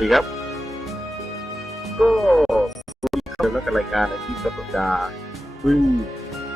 วัสดีครับ ก็สวัสดีครับแล้วกับรายการอาชีพสัปดาห์ซึ่ง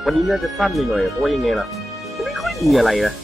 วันนี้น่าจะสั้นหน่อยเพราะว่ายังไงล่ะ ไม่ค่อยมีอะไรนะ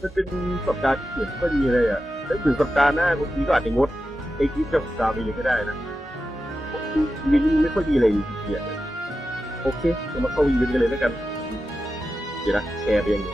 มันเป็นสัปดาห์ที่ไม่ค่อยมีอะไรอะแล้วถึงสัปดาห์หน้าบางทีก็อาจจะงดไอ้คลิปจะสัปดาห์ไปเลยก็ได้นะชีวิตนี้ไม่ค่อยมีอะไรจริงๆโอเคเรามาเข้าอีเวนต์กันเลยแล้วกันเดี๋ยวนะแชร์ไปยังไง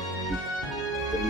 เป็น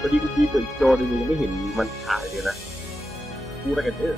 พอดีกูดีเปิดอีกจอหนึงยังไม่เห็นมันถ่ายเลยนะ พูดอะไรกันเถอะ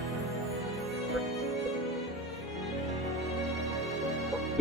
โอเค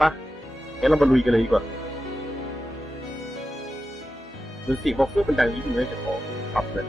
ปะงั้นเรามาลุยกันเลยดีกว่าดูสิบ็อกเซอร์เป็นดังนิดนึงเลยจะขอปรับเลย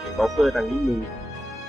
สียงบ็อกเซอร์ดังนิดนึง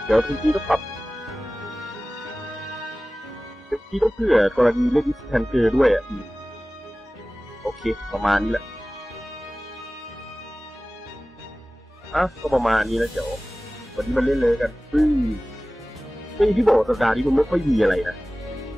เดี๋ยวทุกทีต้องปรับทุกทีต้องเพื่อกรณีเล่นดิสแทนเกอร์ด้วยอะโอเค ประมาณนี้แหละ อะก็ประมาณนี้แล้วเดี๋ยววันนี้มันเล่นเลยกันซึ่งก็อย่งที่บอกสัปดาห์นี้มันไม่ค่อยมีอะไรนะ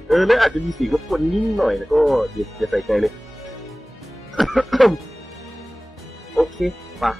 เออแล้วอาจจะมีสีรบกวนนิดหน่อยนะก็เดี๋ยวอย่าใส่ใจเลย โอเคป่ะ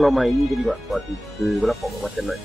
เรามานี่กันดีกว่าก่อนที่คือรับของรางวัลกันหน่อย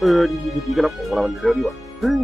เออดีดีดีก็รับของรางวัลเร็วดีกว่าซึ่ง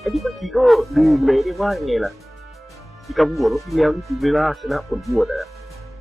ไอ้ที่เมื่อกี้ก็ลืมเลยได้ว่ายังไงล่ะที่กำบวชว่าที่แล้วนี่คือเวลาชนะผลบวชอะ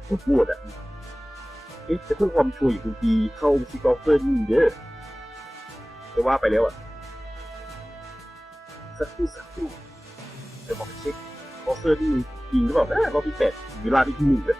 ผลบวชอะ อ๊ะจะเพิ่มความชัวร์อยู่คุณปีเข้าซิกอลเฟอร์นี่เด้อจะว่าไปแล้วอะสักครู่สักครู่เดี๋ยวบอกเช็คกอลเฟอร์นี่จริงหรือเปล่านะรอบที่แปดเวลาที่ที่หนึ่งเลย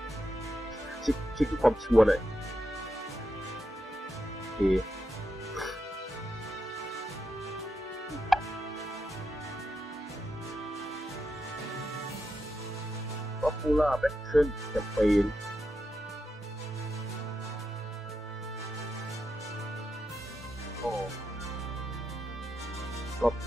เช็คเช็คที่ความชัวร์หน่อยโอเคป๊อปปูล่าแบทเทิลแคมเปญ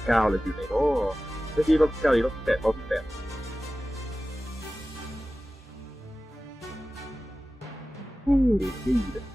เก้าเลยอยู่ในโอ้เมื่อกี้รอบเก้าอีกรอบแปดรอบแปดอืมดีเลย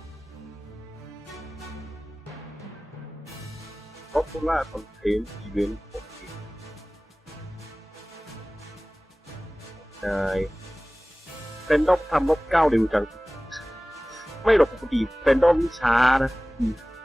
ป๊อปูล่าคอนเทนต์อีเวนต์โอเคนายเป็นดอมทำรอบเก้าเร็วจัง ไม่หรอกปกติเป็นดอมช้านะ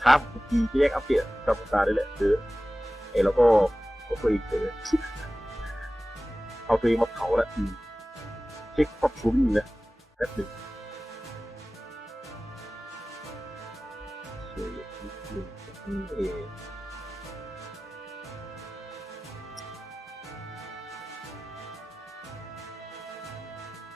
ช้าปกติจะแยกอัปเดตกับตาได้แหละคืออ ล้วก็ก็ตัวเองเลยเอาตัวเองมาเผาล้วอืมเช็คความชุ่มนะแป๊บหนึ่งโอเคนิดหนึ่งเออ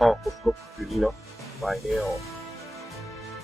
อ๋อกดลบอยู่นี่เนาะไฟเนล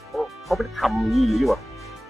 โอ้เขาไม่ได้ทำนี่หรือวะ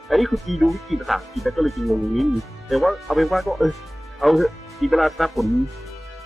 อันนี้คือจีดูวิกิภาษาอังกฤษแล้วก็เลยจะงงนิดนึงแต่ว่าเอาเป็นว่าก็เออเอาเถอะทีเวลาทราบผล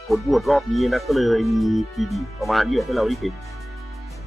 ผลบวชรอบนี้นะก็เลยมีทีดีประมาณนี้ให้เราได้เห็น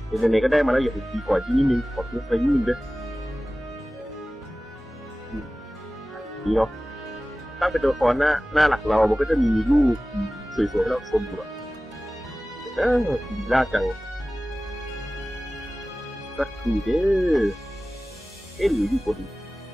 เห็นไหนก็ได้มาแล้วอย่าไปดีก่อนที่นิดนึงขอทุกไปนิดนึงด้วยอืมนี่เนาะตั้งเป็นตัวละครหน้าหน้าหลักเรา มันก็จะมีรูปสวยๆให้เราชมอยู่อะเออดีน่าจังสักทีเด้อเอ๊ะหรืออยู่คน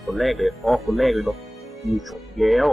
คนแรกเลยอ๋อคนแรกเลยเนาะมีฉกแล้ว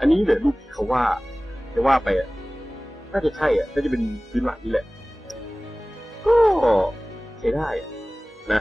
อันนี้เหลือรูปที่เขาว่าจะว่าไปน่าจะใช่อะน่าจะเป็นพื้นหลังนี่แหละ ก็ใช้ได้อะนะ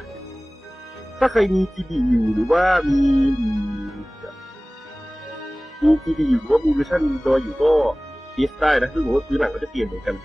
ถ้าใครมีทีดีอยู่หรือว่ามีมีทีดีอยู่หรือว่ามีเวอร์ชันดอยอยู่ก็เทสได้นะคือผมว่าพื้นหลังก็จะเปลี่ยนเหมือนกัน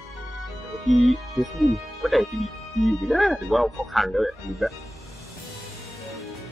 ทีเทสบูก็แต่ทีดีอยู่นะหรือว่าเขาคังแล้วแหละดูนะ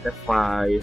แอปไฟล์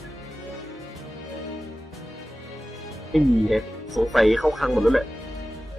ไม่มีแฮะสงสัยเข้าคังหมดแล้วแหละ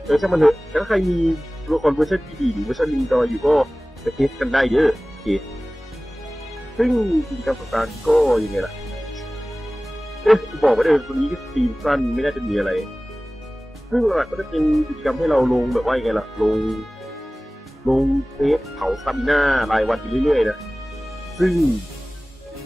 เออช่างมันเถอะถ้าใครมีตัวละครเวอร์ชันที่ดีหรือเวอร์ชันลิงดอยอยู่ก็ไปเทสกันได้เด้อโอเคซึ่งกิจกรรมสงกรารก็ยังไงล่ะ เอ๊ะบอกไว้เลยวันนี้ก็สตรีมสั้นไม่น่าจะมีอะไร ซึ่งหลักก็จะเป็นกิจกรรมให้เราลงแบบว่ายังไงล่ะ ลง ลงเทสเผาซัมหน้ารายวันไปเรื่อยๆนะ ซึ่ง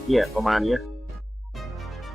เนี่ยประมาณนี้ย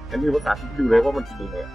อันนี้ภาษาที่ดูเลยว่ามันเป็นยังไงอะ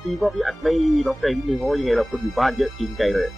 พี่ว่าพี่อัดไม่ล็อกใจนิดนึงเพราะว่ายังไงเราคนอยู่บ้านเยอะจริงใจเลย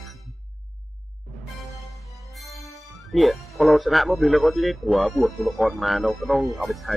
เนี่ยพอเราชนะรอบนึงแล้วก็จะได้หัวบวชตัวละครมาเราก็ต้องเอาไปใช้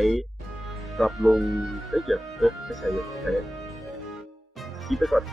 สำหรับลงเอ้ยเดี๋ยวเออไม่ใช่ไม่ใช่คิดไปก่อน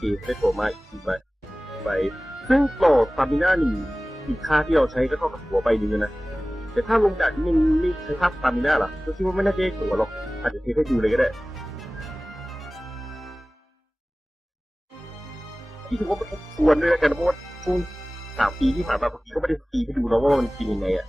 คได้โผล่มาอีกทีใบใบซึ่งโปรสตามิน่าหนึ่งอีกค่าที่เราใช้ก็เท่ากับหัวใบหนึงนะแต่ถ้าลงจากนี้มันไม่ใช้ค่าสตามิน่าหรอก็คิดว่าไม่น่าจะได้หัวหรอกอาจจะเทให้ดูเลยก็ได้ที่ถือว่ามันทบทวนด้วยกันเพราะว่าช่วงสามปีที่ผ่านมาบางทีก็ไม่ได้สตรีให้ดูนะว่ามันกินยังไงอะ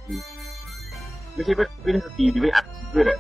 ไม่ใช่ว่ไม่ได้สตรีมดีไม่อัดคลิปด้วยแหละ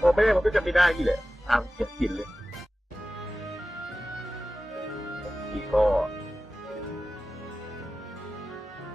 พอไม่ได้มันก็จะไม่ได้ที่แหละตามเขียนสินเลย ทีก็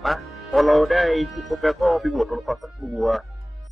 มาพอเราได้ที่ครบแล้วก็ไปบวชตัวละครสักตัว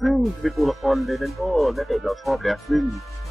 ซึ่งเป็นตัวละครเลยนั้นก็แล้วแต่เราชอบแล้ว ซึ่ง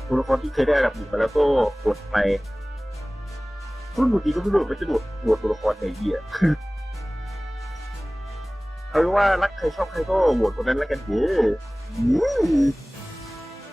ตัวละครที่เคยได้อันดับหนึ่งมาแล้วก็บวชไปรุ่นบางทีก็ไม่รู้ว่าจะโดดโดดตัวละครไหนดีอะเอาเป็นว่ารักใครชอบใครก็โหวตคนนั้นแล้วกันเด้ออืม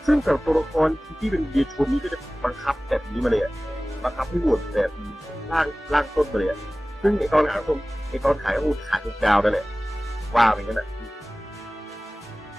ซึ่งสำหรับตัวละครที่เป็นเดียชนนี้ก็จะบังคับแบบนี้มาเลยอะ บังคับให้โหวตแบบล่างล่างต้นมาเลยอะซึ่งไอ้ตอนขายผมไอ้ตอนขายก็ขายทุกดาวนั่นแหละว่าไปงั้นแหละ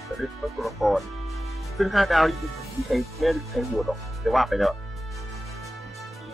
แต่ด้วยตัวละครซึ่งห้าดาวนี่ใครไม่ได้ใครโหวตหรอกจะว่าไปแล้ว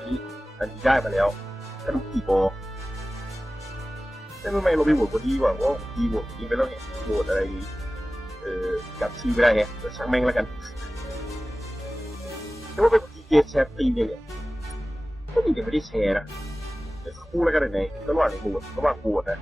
นี้อันนี้ได้มาแล้วกระดูกกี่โบแต่ทำไมเราไปโหวตคนดีกว่าว่าดีโหวตคนนี้ไปแล้วไงโหวตอะไรเอ่อจำชื่อไม่ได้ไงเดี๋ยวช่างแม่งแล้วกันแต่ว่าเป็นดีเจแชร์ตีมเนี่ย ก็ยังไม่ได้แชร์นะเดี๋ยวสักครู่แล้วกันไหนระหว่างในโหวตระหว่างโหวตนะ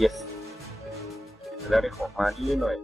yes แล้วได้ของมานี่หน่อย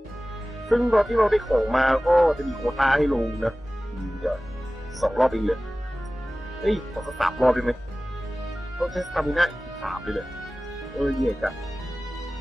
ซึ่งตอนที่เราได้ของมาก็จะมีโคต้าให้ลงนะเดี๋ยวสองรอบเองเลยเฮ้ยขอสักสามรอบได้ไหมต้องใช้สตามิน่าอีกสามเลยเลยเออเย่จัง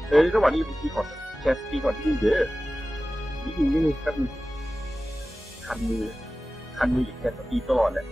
เอ้ยระหว่างนี้พี่ขอแชร์สตีก่อนที่เด้อนี่ดูนี่ครับคันมือคันมืออีกแชร์สตีตลอดแหละ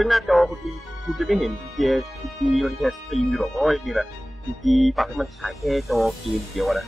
ซึ่งหน้าจอคุณดีคุณจะไม่เห็นเจคุณดีมันแค่สตรีมอยู่หรอกเพราะว่าจริงๆแหละคุณดีปรับให้มันฉายแค่จอเกมเดียวอะนะ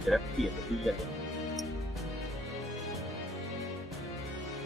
เดี๋ยวนะเปลี่ยนดีอย่างนี้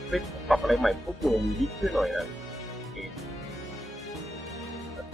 เป็นปรับอะไรใหม่พวกโยมยิ่งขึ้นหน่อยนะอเค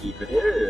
ดีไปเด้อ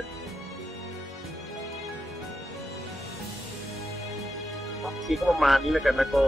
โอเคก็ประมาณนี้แล้วกันนะก็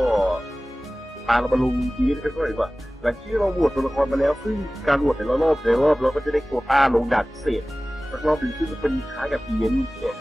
ปาเรามาลงทีนี้กันก่อนดีกว่า หลังที่เราโหวตตัวละครมาแล้ว ซึ่งการโหวตในรอบในรอบเราก็จะได้โควต้าลงด่านพิเศษสักรอบหนึ่งซึ่งมันเป็นคล้ายกับอีเวนต์เนี่ย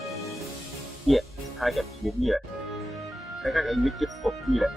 เนี่ยคล้ายกับอีเวนต์นี่แหละคล้ายกับอีเวนต์เก็บศพนี่แหละ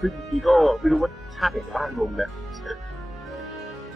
ซึ่งบางทีก็ไม่รู้ว่าชาติไหนบ้างลงนะ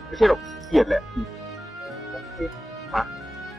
ไม่ใช่หรอกเกียดแหละโอเคมา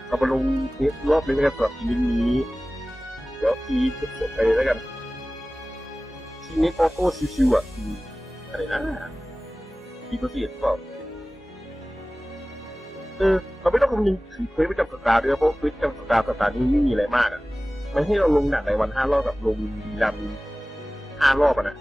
เรามาลงเทสรอบนึงแล้วกันสำหรับอีเวนต์นี้เดี๋ยวทีเก็บศพไปแล้วกันทีนี้โกโก้ชิวๆอะอะไรนะ ดีกว่าสิหรือเปล่าเออเราไม่ต้องคำนึงถึงเควสประจำสัปดาห์ด้วยเพราะเควสประจำสัปดาห์สัปดาห์นี้ไม่มีอะไรมากอะมันให้เราลงหนักในวันห้ารอบกับลงรันห้ารอบอะนะ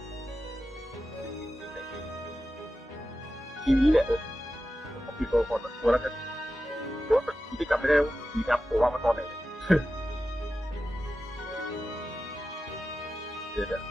ทีนี้เนี่ยเออผมปิดตัวก่อนตัวแล้วกันตัวทีที่กลับไม่ได้ดีครับผมว่ามาตอนไหนเดี๋ยว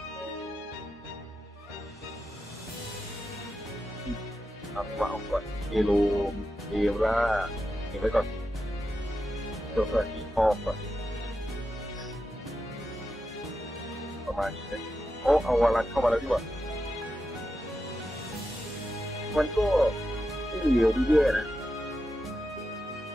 เดี๋ยวาวางก่อนเอโลเอล่าเก็บไว้ก่อนตัวสวัสดีพ่อก่อนประมาณนี้นะโอ้เอาวารันเข้ามาแล้วดีกว่ามันก็ไม่เหลียวเรื่อยๆนะ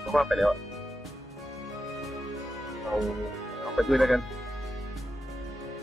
เพราะว่าไปแล้วเอาเอาไปด้วยแล้วกัน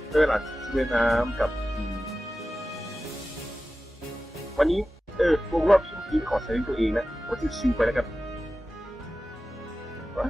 เพื่อหลังช่วยน้ำกับอืมวันนี้ เออวงรอบที่เมื่อกี้ขอใช้ตัวเองนะว่าชิวๆไปแล้วกันว้า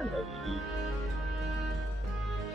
ยไอ้ดี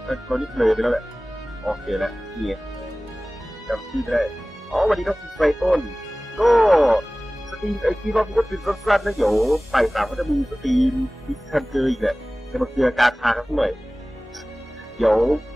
เออตอนนี้เลยไปแล้วแหละโอเคแล้วนี่ไงจำชื่อไม่ได้อ๋อวันนี้ก็คือไฟต้น ก็สตรีมไอที่รอบนี้ก็เป็นสั้นๆนะเดี๋ยวไปสามก็จะมีสตรีมมีทันเจออีกแหละจะมาเกลือการทากันสักหน่อย เดี๋ยว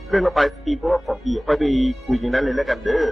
เรื่องเราไปสตรีมเพราะว่าของดีค่อยไปคุยอย่างนั้นเลยแล้วกันเด้อ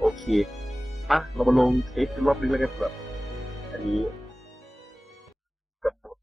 โอเค อะเรามาลงเทปรอบนี้แล้วกันแบบอันนี้กับบท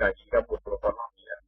การกับบทตัวละครรอบนี้นะ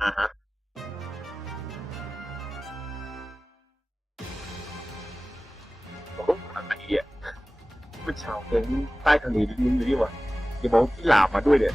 อะฮะโอ้โหอะไรเนี่ยเป็นชาวเมืงใต้ทะเลดิ้นๆเลยนี่ว่าอย่าบอกที่หลาบมาด้วยเนี่ย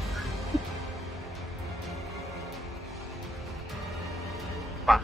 ปะ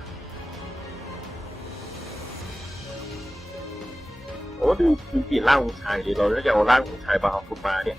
ดูดูเปลี่ร่างของชายเลยเราจะเอาร่างของชายบาเอาคุณมาเนี่ย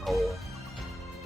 เอา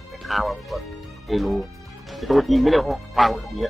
ไปฆ่าวางก่อนเอรูจะโดนยิงไม่ได้เพราะวางไว้ตรงเนี้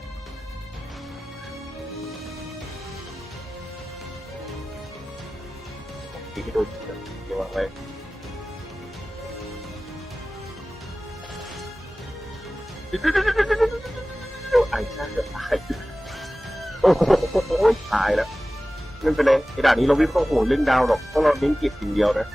ไม่เป็นไรไอ้ด่านนี้เราไม่ต้องห่วงเรื่องดาวหรอกเพราะเราเน้นเก็บอย่างเดียวนะ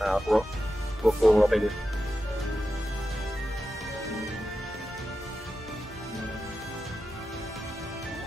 อ่าตัวตัวโกงเราไปเลย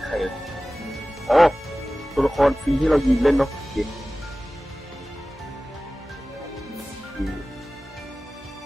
ใครอ๋อตัวละครฟรีที่เรายิงเล่นเนาะเด็ก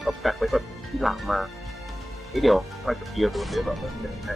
เราแปะไว้ก่อนที่หลังมาเอ้ยเดี๋ยวเราจะเดียวโดนเดี๋ยวแบบไม่ใช่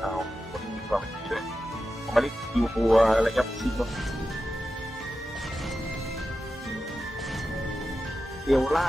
เอา กว่างทีเลยเอามาเล่นคิวตัวระยับชิดเนาะเอลล่า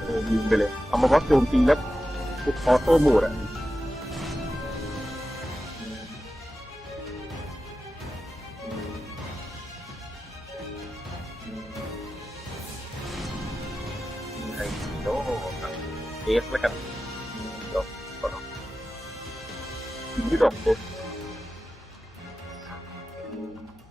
โอ้ยิงไปเลยเอามาวัดโจมตีแล้วออโต้โหมดอะ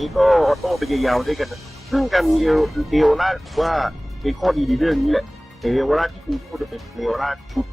นี้ก็ออโต้ไปยาวๆด้วยกัน ซึ่งการมีเอลเอลล่าว่าเป็นข้อดีในเรื่องนี้แหละแต่เอลล่าที่คุณพูดจะเป็นเอลล่าชุด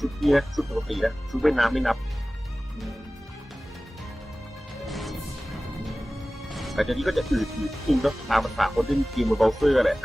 ชุดนี้นะชุดปกตินะชุดว่ายน้ำไม่นับแต่ทีนี้ก็จะอืดอืดจริงเนาะตามภาษาคนเล่นเกมบนเบราว์เซอร์แหละ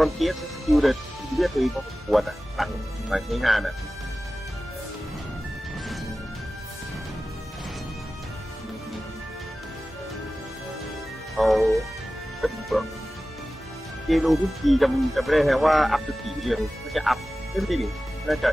อนเกสสกิลเดเรียกตัวเองพอสมควรอะตั้งมาใช้งานอะเอาก็ถูกแล้วเจรูทุกทีจำจำไม่ได้แฮะว่าอัพสกี่เรื่องมันจะอัพไม่ใช่ดิน่าจะ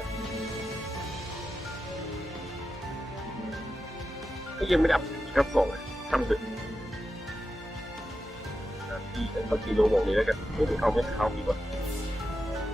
ก็ยังไม่ได้อัพครับสองทำเสร็จ ที่บางทีโลบอกเลยแล้วกันไม่เอาไม่เข้าดีกว่า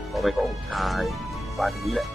เอาไปก็องค์ชายบานนี้แหละ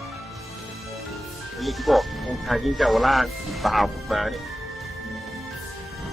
นี่ที่บอกองค์ชายยิ่งเจ้าล่างตามมาเนี่ย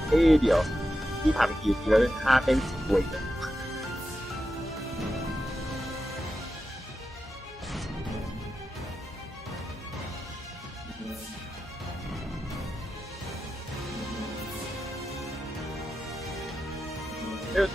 เอ๊เดี๋ยวที่ผ่านกี่ทีแล้วท่าเต้นสวยเนี่ย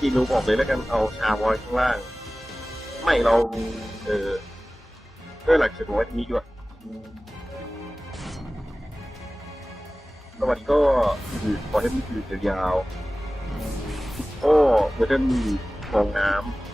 งจีนูบอกเลยแล้วกันเอาชาวอยข้างล่าง ไม่เราเออด้วยหลักเฉลี่ยไว้ที่นี้ด้วยสวัสดีก็คือขอให้มีคือยาวๆโอ้เวอร์ชันฟองน้ำ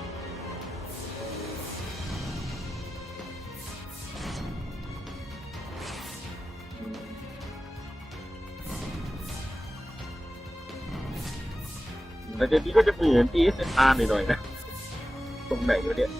แต่เดี๋ยวนี้ก็จะเหมือน DSLR หน่อยๆนะ ตรงไหนวะเนี่ย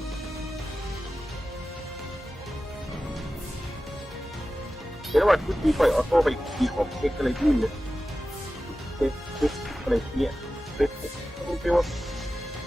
เดี๋ยวระหว่างที่ทีปล่อยออโต้ไปอีของเช็คอะไรยื่นเลยเช็คเช็คอะไรเนี่ยเช็คไม่ใช่ว่า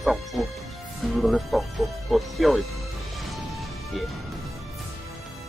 สองตัวคือเราเลยสองตัวตัวเที่ยวอีกโอเค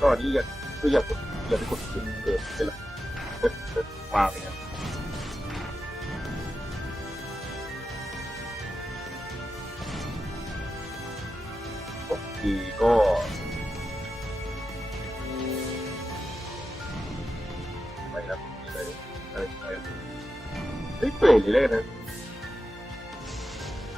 ก็อันนี้อย่าคืออยากอย่าไปกดเกิดเกิดเป็นละเกิดเกิดมาไปนะ โอเคก็ไปครับไปไปไปเฮ้ยเปื่ยเลยเลยนะ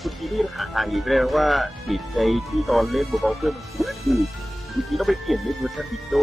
คุณทีนี่หาทางอีกเลยว่าติดใจที่ตอนเล่นบอลเพื่อนมันคือคุณทีต้องไปเปลี่ยนเล่นเวอร์ชันวิดโด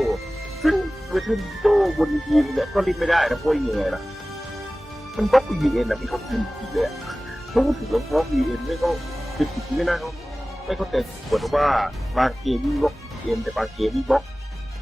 ซึ่งเวอร์ชันวิดโดบนทีมเนี่ยก็เล่นไม่ได้นะเพราะยังไงล่ะมันบล็อก VPN นะไม่เข้าถึงจริงเลยอะ ถ้าพูดถึงว่าบล็อก VPN ไม่ก็ติดติดไม่น่าเขาไม่เข้าใจส่วนว่าบางเกมยิ่งบล็อกเกมแต่บางเกมนี่บล็อก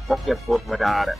บล็อกเกมโซนธรรมดาเนี่ย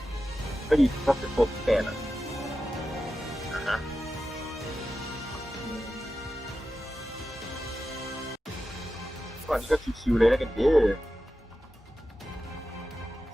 ไม่ดีบล็อกเกมโซนแก่นะอ่าฮะก่อนนี้ก็ชิวๆเลยแล้วกันเด้อ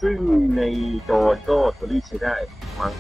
ซึ่งในจอก็ตัวรีใช้ได้มั้ง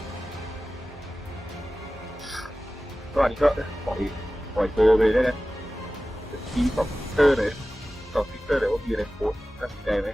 ก็อันนี้ก็ปล่อย ปล่อยเจอไปได้นะทีสองทวิกเตอร์เลยสองทวิกเตอร์เลยว่ามีอะไรโพสต์น่าสนใจไหม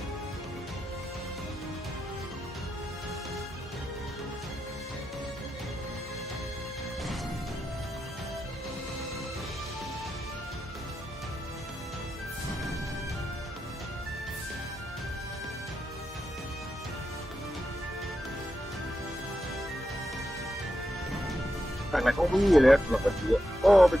ต่างๆก็มีเลยสำหลักก็ดีก็เป็น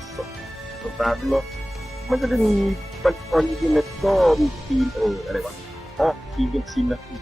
สตาร์ทเนาะมันก็จะมีปันตอนจริงๆแล้วก็มีทีมเอออะไรวะอ๋อทีมเป็นชินนะทีม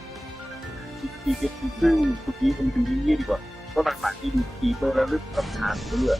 ทีมเป็นชินซึ่งทุกทีมันดูยิ่งดีกว่าเพราะหลักๆที่ดูทีมแล้วลึกกับทานเรื่อย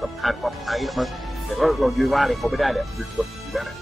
กับทานความใช้มันแต่ก็เรายืนว่าอะไรเขาไม่ได้เลยคือกดทีแล้วนะ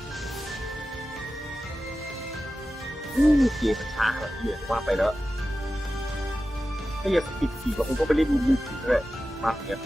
อืมเกมมันช้าแบบนี้ว่าไปแล้ว ถ้าอยากปิดสีก็คงต้องไปเล่นมือถือด้วยมากเนี่ย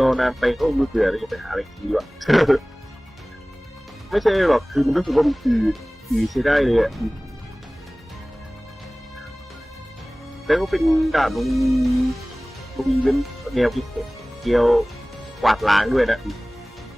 รอนานไปก็มือเบื่อแล้วจะไปหาอะไรกินดีว่าไม่ใช่หรอกคือมันรู้สึกว่ามันคือคือใช้ได้เลยอะแล้วก็เป็นด่านลงลงอีเวนต์แนวพิเศษเกี่ยวกวาดล้างด้วยนะ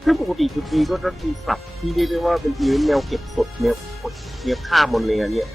คือปกติทุกทีก็จะมีสับที่เรียกได้ว่าเป็นอีเวนต์แนวเก็บสดแนวกดแนวฆ่ามอนเลยเนี่ย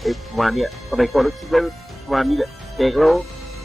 ไอ้มาเนี้ยสมัยก่อนเราคิดว่ามานี้แหละแต่แล้ว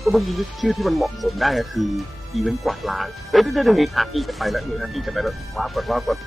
ก็เพิ่งนึกชื่อที่มันเหมาะสมได้คือ อีเวนต์กวาดล้างเอ้ยเดี๋ยวเดี๋ยวมีทางที่จะไปแล้วมีทางที่จะไปแล้วว้าก่อนว้าก่อน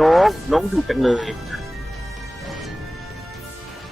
น้องน้องดูจังเลย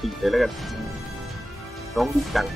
ตีเลยแล้วกัน น้องดูจัง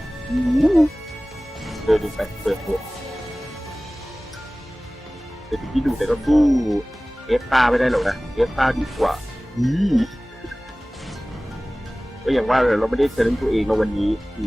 เดินดูไปเปิดตัวเดี๋ยวที่ดูแต่ก็สู้เอสตาไม่ได้หรอกนะเอสตาดีกว่าอือก็อย่างว่าเราไม่ได้เชลเลนตัวเองในวันนี้อื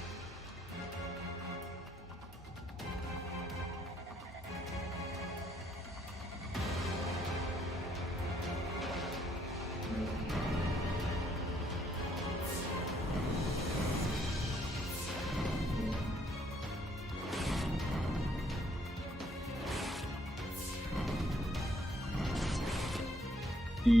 ดี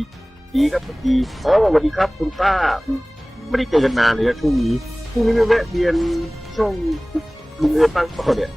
ดีครับดีอ๋อสวัสดีครับ คุณป้า ไม่ได้เจอกันนานเลยนะช่วงนี้ช่วงนี้ไม่แวะเรียนช่องลุงเอตั้งต่อเนี่ย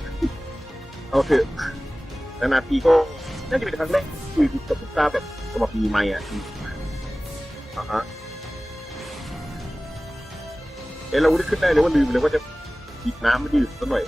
เอาเถอะนานๆทีก็น่าจะเป็นครั้งแรกคุยกับคุณป้าแบบสมัครมีไม่อะอืมอ่าฮะเอ้เราได้ขึ้นได้เลยว่าลืมเลยว่าจะหยิบน้ำมาดื่มสักหน่อย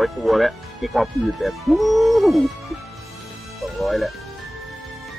ร้อยตัวแล้วมีความอืดแบบสองร้อยแหละ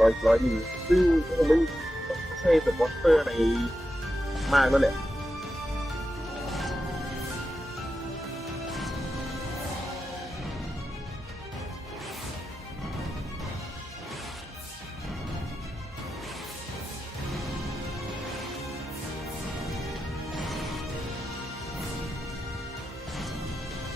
ร้อยร้อยหนึ่งซึ่งก็คงไม่ใช่แบบมอนสเตอร์อะไรมากนั่นแหละ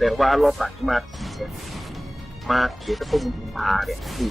แต่ว่ารอบหลังมาเขียนมาเขียก็ต้องมีปลาเนี่ยคือ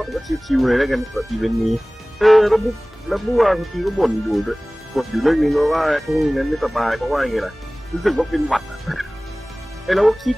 ก็ถือว่าชิวๆเลยแล้วกันสำหรับอีเวนต์นี้ เออแล้วบุ๊แล้วเมื่อวานคุณทีก็บ่นอยู่ด้วยบ่นอยู่เรื่องนึงว่าช่วงนั้นไม่สบายเพราะว่าไงล่ะรู้สึกว่าเป็นหวัดอะไอ้เราก็คิด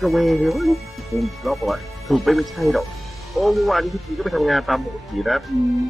กระเวงเลยว่าคงรอบว่าถูกไม่ไม่ใช่หรอกโอ้เมื่อวานนี้คุณทีก็ไปทำงานตามปกตินะ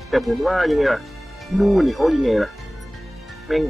แต่เหมือนว่ายังไงล่ะนู่นนี่เขายังไงล่ะแม่ง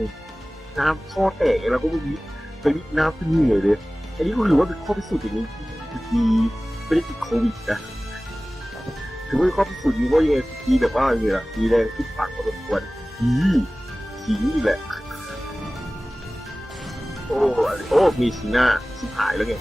น้ำท่อแตกไอ้เราก็ไม่รู้ไปวิดน้ำขึ้นเหนื่อยเลย อันนี้ก็ถือว่าเป็นข้อพิสูจน์อย่างนี้ที่ทีไม่ได้ติดโควิดนะ ถือว่าเป็นข้อพิสูจน์นี้ว่ายังไงทีแบบว่ายังไงล่ะมีแรงขึ้นปากพอสมควรอีขิงอีกแหละ โอ้อะไรโอ้มีชีน่าชิบหายแล้วไง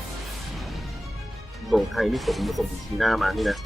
ส่งไทยไม่ส่งมาส่งชีน่ามานี่นะ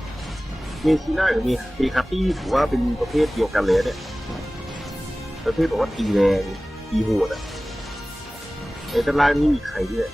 มีชีน่ากับมีเฮคาตี้ถือว่าเป็นประเภทเดียวกันเลยนะเนี่ยประเภทบอกว่าตีแรงตีโหดอะในตารางนี่มีใครด้วย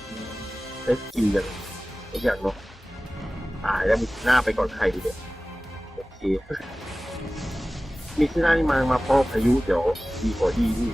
ได้สกิลอย่างทุกอย่างเนาะตายแล้วมีชีน่าไปก่อนใครดีเนี่ย โอเคมีชีน่านี่มามาพราะพายุเดี๋ยวดีกว่าดีนี่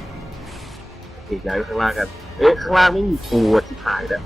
โอเคย้ายไปข้างล่างกัน เอ๊ะข้างล่างไม่มีตัวที่ถ่ายแล้ว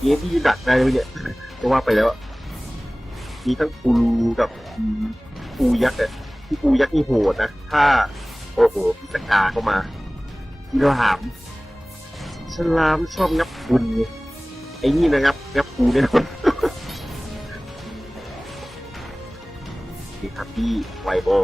เอ๊ะที่ดักได้ไหมเนี่ยก็ว่าไปแล้วอะมีทั้งปูรูกับปูยักษ์อะที่ปูยักษ์นี่โหดนะถ้าโอ้โหพิสกาเข้ามาฉลามฉลามชอบงับคุณไงไอ้นี่นะครับงับปูแน่น ดีครับพี่ไวบอ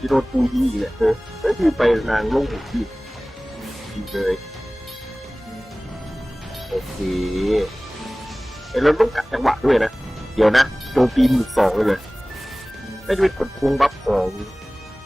ที่โดนปูยี่เนี่ยเออก็คือไปนางลงหูที่ดีเลยโอเคเอ้เราต้องกัดจังหวะด้วยนะ เดี๋ยวนะโจมตีหมื่นสองเลยเลยน่าจะเป็นผลพวงบัฟของ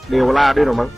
เดวล่าด้วยหรอมั้ง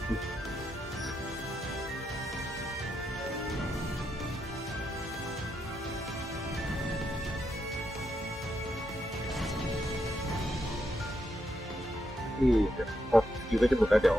พอคิวก็จะหมดแล้วเดี๋ยว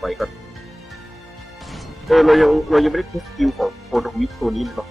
ไปก่อนเออเรายังเรายังไม่ได้เทสสกิลของโคโนวิทตัวนี้เลยหรอก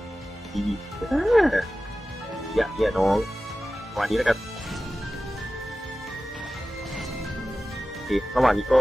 ดีอ่าอย่าอย่าน้องวันนี้แล้วกันโอเคระหว่างนี้ก็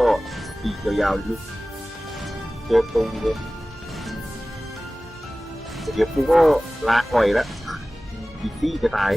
ตียาวๆอยู่เจอตรงเลยเดี๋ยวกูก็ลาก่อยแล้วอีซี่จะตาย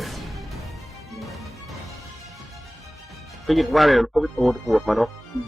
ก็อย่างว่าเลยเราก็ไปโตปวดมาเนาะอืม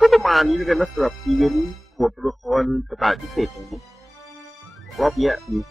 ก็ประมาณนี้แล้วกันนะสำหรับอีเวนต์บทตัวละครกระต่ายพิเศษของรอบเนี้ยอืม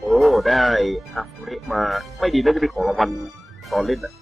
โอ้ได้อัพเรกมา ไม่ดีน่าจะเป็นของรางวัลตอนเล่นอะ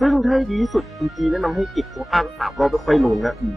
ซึ่งถ้าให้ดีที่สุดจริงๆแนะนำให้เก็บโควต้าสามรอบแล้วค่อยลงนะอืม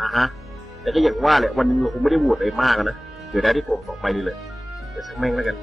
อ่าฮะแต่ก็อย่างว่าแหละวันหนึงเราคงไม่ได้โหวตอะไรมากอะนะเดี๋ยวได้ที่ผมสองไปนี่เลยเดี๋ยวช่างแม่งแล้วกัน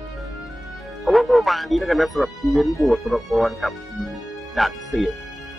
เอาว่าประมาณนี้แล้วกันนะสำหรับอีเวนต์โหวตตัวละครกับด่านพิเศษ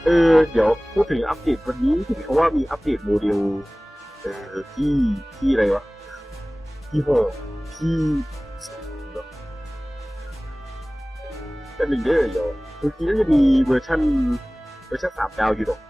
เออเดี๋ยวพูดถึงอัปเดตวันนี้เห็นเขาว่ามีอัปเดตโมเดลเออที่ที่อะไรวะที่หกที่ก็หนึ่งเด้อเดี๋ยวเมื่อกี้น่าจะมีเวอร์ชันเวอร์ชันสามดาวอยู่หรอก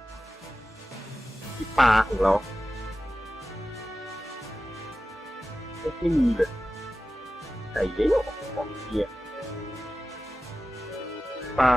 ที่ปลาของเราไม่มีเลยใส่เยอะของเกีย ปลา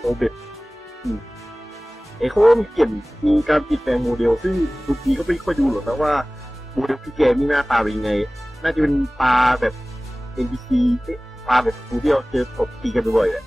โอเบตเอเขาว่ามีเปลี่ยนมีการเปลี่ยนแปลงโมเดล ซึ่งทุกทีก็ไม่ค่อยดูหรอกนะว่าโมเดลพี่แกมีหน้าตาเป็นยังไง น่าจะเป็นปลาแบบ NPC เอ๊ะฟาร์มเป็นสตูดิโอเจอตบตีกันบ่อยๆเลย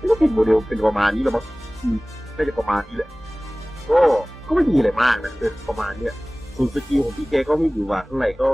นี่ก็เป็นโมเดลเป็นประมาณนี้แหละมั้งน่าจะประมาณนี้แหละ ก็ก็ไม่มีอะไรมากนะเป็นประมาณเนี้ยส่วนสกิลของพี่แกก็ไม่อยู่หวาเท่าไหร่ก็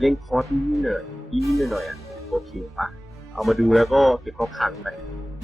เล่นคอร์สนิดหน่อยนิดหน่อยอะโอเคปะ เอามาดูแล้วก็เก็บควาขังไป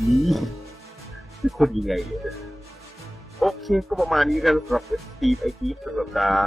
นี่ที่คนยังไงเนี่ยโอเคก็ประมาณนี้กันสำหรับสตีฟไอทีสัปดาห์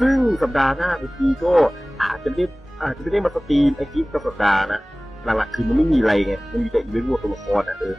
ซึ่งสัปดาห์หน้าไอทีก็อาจจะไม่ได้อาจจะไม่ได้มาสตรีมไอทีกับสัปดาห์นะหลักๆคือมันไม่มีอะไรไงมันมีแต่อีเวนต์วัวตัวละครอะเออ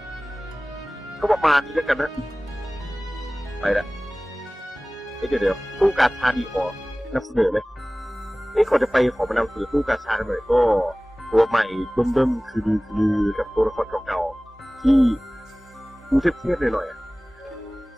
ก็ประมาณนี้แล้วกันนะไปละเอ้เดี๋ยวเดี๋ยวตู้การชาดีขอนำเสนอไหมเอ้ขอจะไปขอมานำเสนอตู้การชาหน่อยก็ ตัวใหม่เบิ่มๆคือดีคือกับตัวละครเก่าๆที่ดูเทพๆหน่อยๆอะ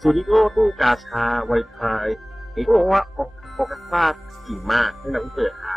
ส่วนนี้ก็ตู้กาชาไวไทยเอกบอกว่าออกออกกันฟาดกิ่งมากให้เราเปิดหา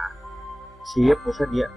เชฟเวอร์ชันเนี้ย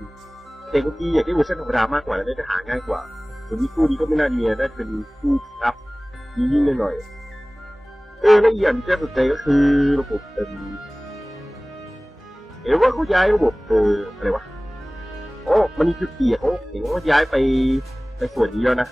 แต่เมื่อกี้อยากได้เวอร์ชันธรรมดามากกว่าแล้วน่าจะหาง่ายกว่าส่วนนี้ตู้นี้ก็ไม่น่ามีนะน่าจะเป็นตู้ครับยิ่งๆหน่อยๆเออและอีกอย่างที่น่าสนใจก็คือระบบเป็นเห็นว่าเขาย้ายระบบเอออะไรวะ โอ้มันมีจุดเปลี่ยนเขาเห็นว่าย้ายไปไปส่วนนี้แล้วนะ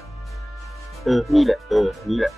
เออ นี่แหละ เออ นี่แหละ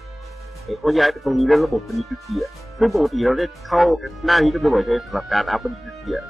เห็นเขาย้ายไปตรงนี้แล้วระบบมันมีจุดเปลี่ยนซึ่งปกติเราได้เข้าหน้านี้ก็บ่อยๆใช่สำหรับการอัพมันมีจุดเปลี่ยน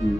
อืม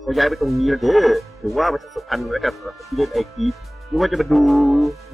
เขาย้ายไปตรงนี้แล้วเด้อถือว่ามันสำคัญแล้วกันสำหรับที่เล่นไอคีไม่ว่าจะมาดู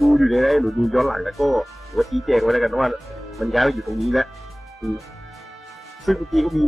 ดูอยู่ในไลฟ์หรือดูย้อนหลังแล้วก็หรือว่าชี้แจงไว้แล้วกันว่า มันย้ายไปอยู่ตรงนี้แล้วอืมซึ่งบางทีก็มี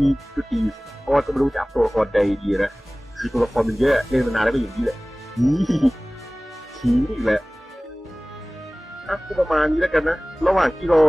มีจุดดีเพราะว่าก็ไม่รู้จะอัพตัวละครใดดีนะ คือตัวละครมันเยอะเล่นมานานแล้วก็อย่างนี้แหละนี่ชี้อีกแหละอะก็ประมาณนี้แล้วกันนะ ระหว่างที่รอ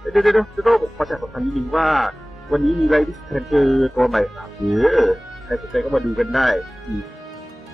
เดี๋ยวเดี๋ยวเดี๋ยวจะต้องประชาสัมพันธ์นิดนึงว่า วันนี้มีไลฟ์ที่แทนเจอตัวใหม่ครับเออใครสนใจก็มาดูกันได้อืม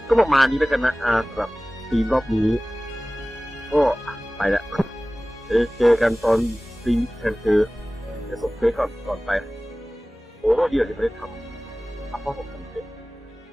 ก็ประมาณนี้แล้วกันนะอาสำหรับทีมรอบนี้ ก็ไปละเจอเจอกันตอนซีนแทนคือจะส่งเฟซก่อนก่อนไป โอ้เดี๋ยวจะไม่ได้ทำทำเพราะผม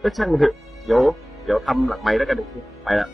ก็ช่างเถอะเดี๋ยวเดี๋ยวทำหลังไม้แล้วกันเดี๋ยวไปละ